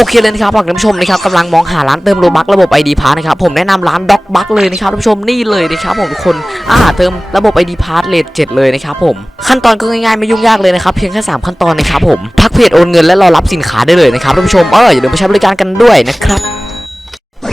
โอเคเลยนะครับฝากท่านผู้ชมนะครับกำลังมองหาร้านเติมโลบักระบบ ID p a s s นะครับผมแนะนำร้านด็อกบักเลยนะครับท่านผู้ชมนี่เลยนะครับผมทุกคนอ่าเติมระบบ ID p a s s เลท7เลยนะครับผมขั้นตอนก็ง่ายๆไม่ยุ่งยากเลยนะครับเพียงแค่3ขั้นตอนนะครับผมทักเพจโอนเงินและรอรับสินค้าได้เลยนะครับท่านผู้ชมเอออย่าลืมไปใช้บริการกันด้วยนะครับ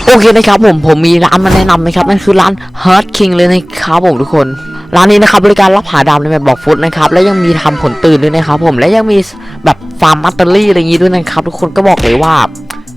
โอเคนะครับผมผมมีร้านมาแนะนำนะครับนั่นคือร้าน Heart King เลยนะครับผมทุกคนร้านนี้นะครับบริการรับหาดาวในแบบบอกฟุตนะครับและยังมีทำผลตื่นด้วยนะครับผมและยังมีแบบ ฟาร์มมัตเตอรี่อะไรอย่างงี้ด้วยนะครับ ทุกคนก็บอกเลยว่า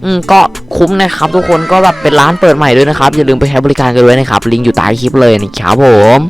อืมก็คุ้มนะครับทุกคนก็แบบเป็นร้านเปิดใหม่ด้วยนะครับ อย่าลืมไปใช้บริการกันด้วยนะครับ ลิงก์อยู่ใต้คลิปเลยนะครับผม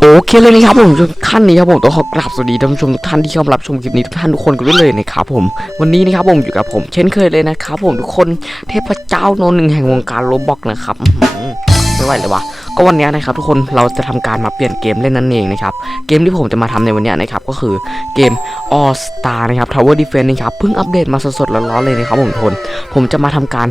โอเคเลยนะครับผมทุกท่านนี้ครับผมต้องขอกราบสวัสดีท่านผู้ชมทุกท่านที่เข้ามารับชมคลิปนี้ทุกท่านทุกคนกันด้วยเลยนะครับผมวันนี้นะครับผมอยู่กับผม เช่นเคยเลยนะครับผมทุกคนเทพเจ้าโนนหนึ่งแห่งวงการโรบล็อกนะครับอื้อหือไม่ไหวเลยวะ ก็วันนี้นะครับทุกคนเราจะทำการมาเปลี่ยนเกมเล่นนั่นเองนะครับเกมที่ผมจะมาทำในวันนี้นะครับก็คือเกม All Star นะครับ Tower Defense นะครับเพิ่งอัปเดตมาสดๆร้อนๆเลยนะครับผมทุกคนผมจะมาทำการ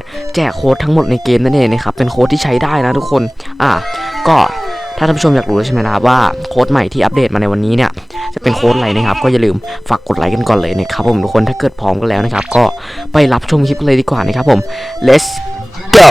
แจกโค้ดทั้งหมดในเกมนั่นเองนะครับเป็นโค้ดที่ใช้ได้นะทุกคนอ่าก็ถ้าท่านผู้ชมอยากรู้ใช่ไหมนะครับว่าโค้ดใหม่ที่อัปเดตมาในวันนี้เนี่ยจะเป็นโค้ดอะไรนะครับ ก็อย่าลืมฝากกดไลค์กันก่อนเลยนะครับผมทุกคนถ้าเกิดพร้อมกันแล้วนะครับ ก็ไปรับชมคลิปกันเลยดีกว่านะครับผม let's go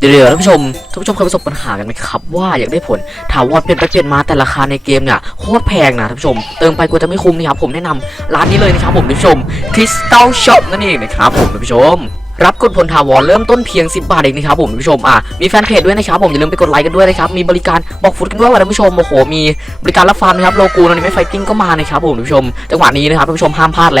เดี๋ยวๆท่านผู้ชมท่านผู้ชมเคยประสบปัญหากันไหมครับว่าอยากได้ผลถาวรเปลี่ยนไปเปลี่ยนมาแต่ราคาในเกมเนี่ยโคตรแพงนะท่านผู้ชม เติมไปกลัวจะไม่คุ้มนะครับผมแนะนำร้านนี้เลยนะครับผมท่านผู้ชม Crystal Shop นั่นเองนะครับผมท่านผู้ชมรับกดผลถาวรเริ่มต้นเพียง 10 บาทเองนะครับผมท่านผู้ชมอะมีแฟนเพจด้วยนะครับผมอย่าลืมไปกดไลค์กันด้วยนะครับมีบริการบอกฟุตกันด้วยว่าท่านผู้ชมโอ้โหมีบริการรับฟาร์มนะครับโลกูนอนิเมะไฟติ้งก็มานะครับผมท่านผู้ชมจังหวะนี้นะครับท่านผู้ชมห้ามพลาดแ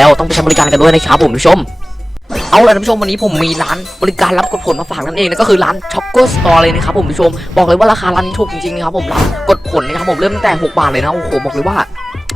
ล้วต้องไปใช้บริการกันด้วยนะครับผมท่านผู้ชม เอาเลยท่านผู้ชมวันนี้ผมมีร้านบริการรับกดผลมาฝากนั่นเองนะก็คือร้านช็อกโกสตอร์เลยนะครับผมท่านผู้ชมบอกเลยว่าราคาร้านนี้ถูกจริงๆนะครับผมรับกดผลนะครับผมเริ่มตั้งแต่ 6 บาทเลยนะโอ้โหบอกเลยว่า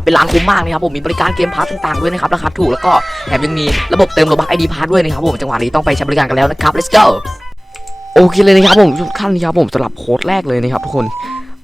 เป็นร้านคุ้มมากนะครับผมมีบริการเกมพาร์ทต่างๆด้วยนะครับราคาถูกแล้วก็แถมยังมีระบบเติมโลบักไอดีพาร์ทด้วยนะครับผมจังหวะนี้ต้องไปใช้บริการกันแล้วนะครับ let's go โอเคเลยนะครับผมทุกท่านนะครับผมสำหรับโค้ดแรกเลยนะครับทุกคน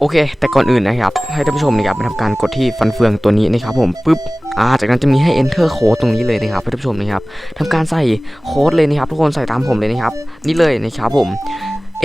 โอเค แต่ก่อนอื่นนะครับ ให้ท่านผู้ชมนะครับมาทำการกดที่ฟันเฟืองตัวนี้นะครับผมปึ๊บอ่าจากนั้นจะมีให้ enter โค้ดตรงนี้เลยนะครับท่านผู้ชมนะครับทำการใส่โค้ดเลยนะครับ ทุกคนใส่ตามผมเลยนะครับ นี่เลยนะครับผม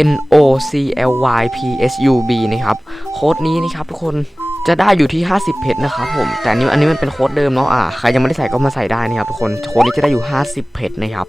N O C L Y P S U B นะครับโค้ดนี้นะครับทุกคนจะได้อยู่ที่ 50 เพชรนะครับผม แต่อันนี้อันนี้มันเป็นโค้ดเดิมเนาะอ่าใครยังไม่ได้ใส่ก็มาใส่ได้นะครับทุกคนโค้ดนี้จะได้อยู่ 50 เพชรนะครับ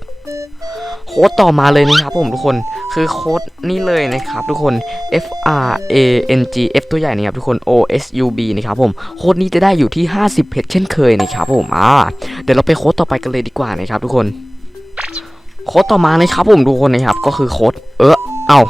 โค้ดต่อมาเลยนะครับผมทุกคน คือโค้ดนี่เลยนะครับทุกคน F R A N G F ตัวใหญ่นะครับทุกคน O S U B นะครับผมโค้ดนี้จะได้อยู่ที่ 50เพชรเช่นเคยนะครับผมอ่าเดี๋ยวเราไปโค้ดต่อไปกันเลยดีกว่านะครับทุกคนโค้ดต่อมานะครับผมทุกคนนะครับก็คือโค้ดเออเอา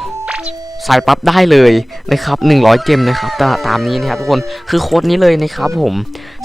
ใส่ปั๊บได้เลยนะครับ 100 เกมนะครับตาตามนี้นะครับทุกคนคือโค้ดนี้เลยนะครับผม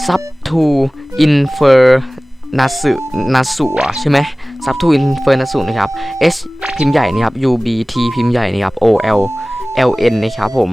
sub to infer นาสุนาสุใช่ไหม sub to infer นาสุนะครับ H พิมพ์ใหญ่นะครับ U B T พิมพ์ใหญ่นะครับ O L L N นะครับผม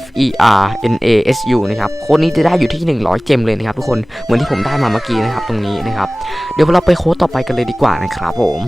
F E R N A S U นะครับโค้ดนี้จะได้อยู่ที่ 100 เจมเลยนะครับทุกคนเหมือนที่ผมได้มาเมื่อกี้นะครับตรงนี้นะครับ เดี๋ยวเราไปโค้ดต่อไปกันเลยดีกว่านะครับผม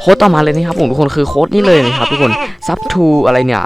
โค้ดต่อมาเลยนะครับผมทุกคนคือโค้ดนี้เลยนะครับทุกคน sub to อะไรเนี่ย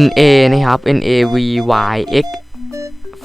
N A นะครับ N A V Y X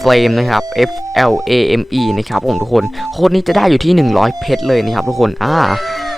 flame นะครับ F L A M E นะครับผมทุกคนโค้ดนี้จะได้อยู่ที่ 100 เพชรเลยนะครับทุกคนอ่า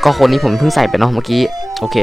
ก็โค้ดนี้ผมเพิ่งใส่ไปเนาะเมื่อกี้โอเค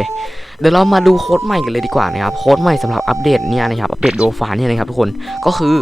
เดี๋ยวเรามาดูโค้ดใหม่กันเลยดีกว่านะครับโค้ดใหม่สำหรับอัปเดตเนี่ยนะครับอัปเดตโดฟาเนี่ยนะครับทุกคนก็คือ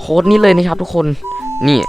โค้ดนี้เลยนะครับทุกคนนี่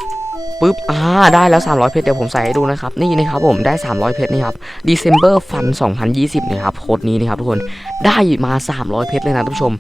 ปึ๊บอ่าได้แล้ว 300 เพชรเดี๋ยวผมใส่ให้ดูนะครับ นี่นะครับผมได้ 300 เพชรนี่ครับ December Fun 2020 นะครับโค้ดนี้นะครับทุกคนได้มา 300 เพชรเลยนะท่านผู้ชม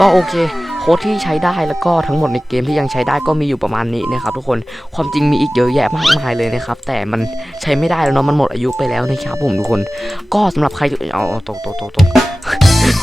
ก็โอเค โค้ดที่ใช้ได้แล้วก็ทั้งหมดในเกมที่ยังใช้ได้ก็มีอยู่ประมาณนี้นะครับทุกคนความจริงมีอีกเยอะแยะมากมายเลยนะครับ แต่มันใช้ไม่ได้แล้วเนาะมันหมดอายุไปแล้วนะครับผมทุกคน ก็สำหรับใครที่เอาเอาตกตกตกตก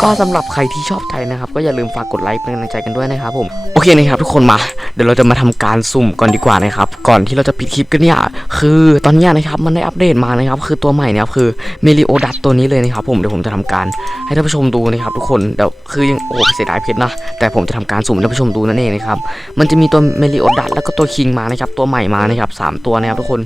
ก็สำหรับใครที่ชอบใจนะครับ ก็อย่าลืมฝากกดไลค์เป็นกำลังใจกันด้วยนะครับผมโอเคนะครับทุกคนมา เดี๋ยวเราจะมาทำการสุ่มก่อนดีกว่านะครับ ก่อนที่เราจะปิดคลิปกันเนี่ยคือตอนนี้นะครับมันได้อัปเดตมานะครับ คือตัวใหม่นี่ครับคือเมลิโอดัตตัวนี้เลยนะครับ ผมเดี๋ยวผมจะทำการให้ท่านผู้ชมดูนะครับ ทุกคนเดี๋ยวคือยังโอ้เสียดายเพชรนะแต่ผมจะทำการสุ่มให้ท่านผู้ชมดูนั่นเองนะครับมันจะมีตัวเมลิโอดัตแล้วก็ตัวคิงมานะครับ ตัวใหม่มานะครับสามตัวนะครับทุกคน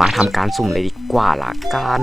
มาทำการสุ่มเลยดีกว่าละกัน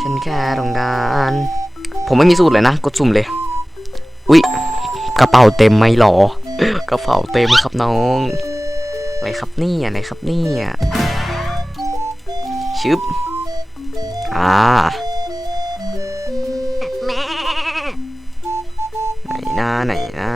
ฉันแค่ต้องการ ผมไม่มีสูตรเลยนะ กดสุ่มเลย อุ๊ยกระเป๋าเต็มไหมหรอ กระเป๋าเต็มครับน้องอะไรครับนี่ยไหนครับนี่ชึบอ่าไหนนะไหนนะ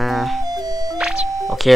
โอเค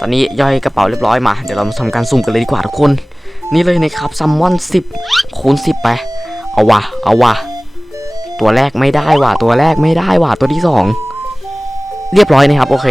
ตอนนี้ย่อยกระเป๋าเรียบร้อยมา เดี๋ยวเรามาทำการสุ่มกันเลยดีกว่าทุกคน นี่เลยนะครับซัมมอน10คูณ10 ไป เอาวะเอาวะ ตัวแรกไม่ได้ว่ะ ตัวแรกไม่ได้ว่ะ ตัวที่สองเรียบร้อยนะครับ โอเค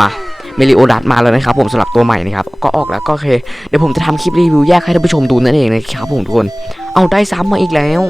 มาเมลิโอดัตมาแล้วนะครับผมสำหรับตัวใหม่นะครับก็ออกแล้วก็โอเคเดี๋ยวผมจะทำคลิปรีวิวแยกให้ท่านผู้ชมดูนั่นเองนะครับผมทุกคน เอาได้ซ้ำมาอีกแล้ว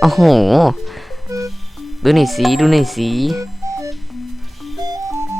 โอ้โหดูหน่อยสิดูหน่อยสิ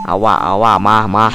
เอาว่ะเอาว่ะมามา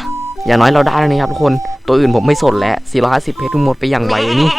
อย่างน้อยเราได้แล้วนะครับทุกคนตัวอื่นผมไม่สนแล้ว450เพชรหมดไปอย่างไวนี่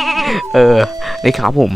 เออนะครับผม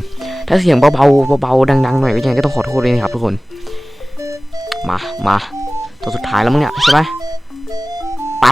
ถ้าเสียงเบาๆเบาๆดังๆหน่อยก็ยังไงก็ต้องขอโทษด้วยนะครับทุกคน มามาตัวสุดท้ายแล้วมั้งเนี่ยใช่ไหมไป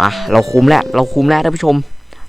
มาเราคุ้มแล้วเราคุ้มแล้วท่านผู้ชม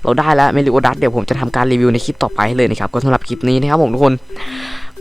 เราได้แล้วเมลิโอดัสเดี๋ยวผมจะทำการรีวิวในคลิปต่อไปให้เลยนะครับก็สำหรับคลิปนี้นะครับผมทุกคน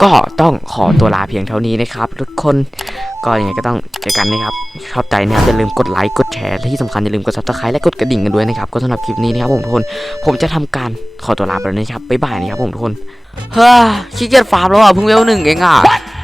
ก็ต้องขอตัวลาเพียงเท่านี้นะครับ ทุกคนก็ยังไงก็ต้องเจอกันนะครับชอบใจนะครับอย่าลืมกดไลค์กดแชร์และที่สำคัญอย่าลืมกดซับสไครต์และกดกระดิ่งกันด้วยนะครับก็สำหรับคลิปนี้นะครับผมทุกคนผมจะทำการขอตัวลาไปแล้วนะครับบ๊ายบายนะครับผมทุกคนเฮ้ยขี้เกียจฟาร์มแล้วอะเพิ่งเวลหนึ่งเองอะ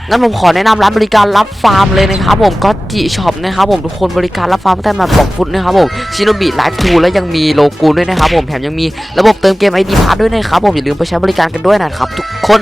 งั้นผมขอแนะนำร้านบริการรับฟาร์มเลยนะครับผมก็จิช็อปนะครับผมทุกคนบริการรับฟาร์มตั้งแต่มาบอกฟุตนะครับผมชิโนบิไลฟ์ทูและยังมีโลกูด้วยนะครับผมแถมยังมีระบบเติมเกมไอดีพาร์ด้วยนะครับผมอย่าลืมไปใช้บริการกันด้วยนะครับทุกคน